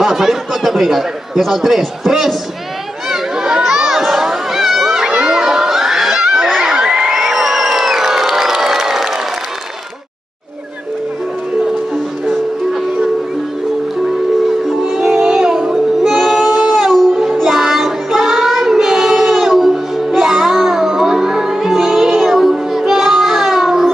Va, farem compte enrere. Des del 3. 3,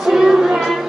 to.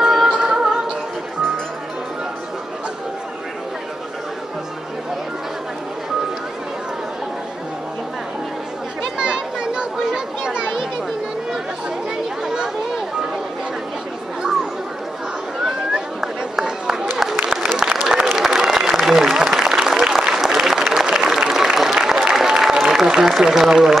しまして、お皿をお願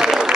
す。